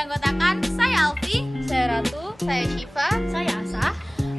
beranggotakan saya Alfi, saya Ratu, saya Syifa, saya Asa.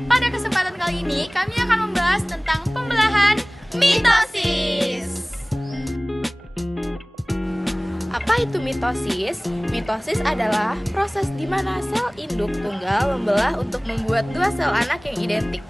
Pada kesempatan kali ini kami akan membahas tentang pembelahan mitosis. Apa itu mitosis? Mitosis adalah proses di mana sel induk tunggal membelah untuk membuat dua sel anak yang identik.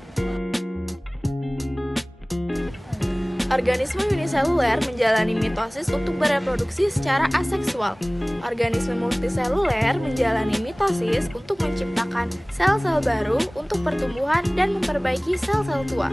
Organisme uniseluler menjalani mitosis untuk bereproduksi secara aseksual. Organisme multiseluler menjalani mitosis untuk menciptakan sel-sel baru untuk pertumbuhan dan memperbaiki sel-sel tua.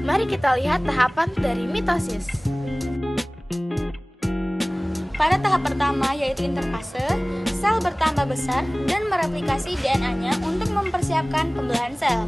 Mari kita lihat tahapan dari mitosis. Pada tahap pertama yaitu interfase, sel bertambah besar dan mereplikasi DNA-nya untuk mempersiapkan pembelahan sel.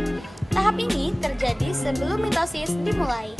Tahap ini terjadi sebelum mitosis dimulai.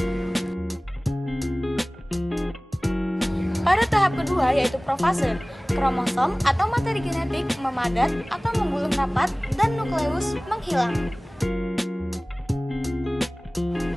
Pada tahap kedua yaitu profase, kromosom atau materi genetik memadat atau menggulung rapat dan nukleus menghilang.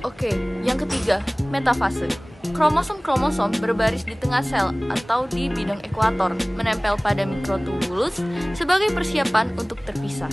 Oke, yang ketiga, metafase. Kromosom-kromosom berbaris di tengah sel atau di bidang ekuator, menempel pada mikrotubulus sebagai persiapan untuk terpisah.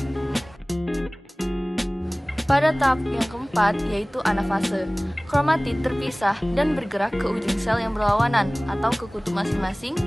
Pada tahap yang keempat, yaitu anafase, kromatid terpisah dan bergerak ke ujung sel yang berlawanan atau ke kutu masing-masing.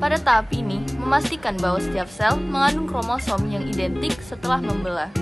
Pada tahap ini, memastikan bahwa setiap sel mengandung kromosom yang identik setelah membelah.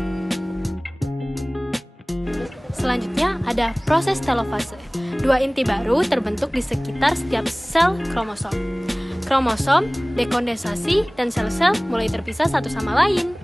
Selanjutnya ada proses telofase. Dua inti baru terbentuk di sekitar setiap sel kromosom. Kromosom, dekondensasi, dan sel-sel mulai terpisah satu sama lain.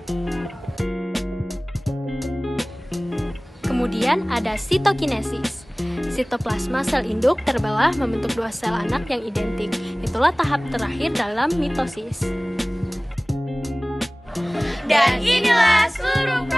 Kemudian ada sitokinesis. Sitoplasma sel induk terbelah membentuk dua sel anak yang identik. Itulah tahap terakhir dalam mitosis. Dan inilah seluruh